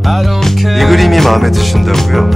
이 그림이 마음에 드신다고요?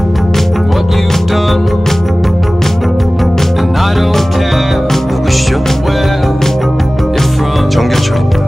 누구시죠? 정겨철입니다.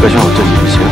여기까지 어떤 일이세요?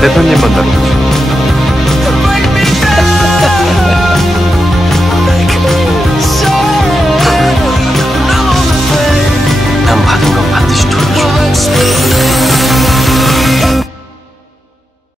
대표님 만나러 가죠.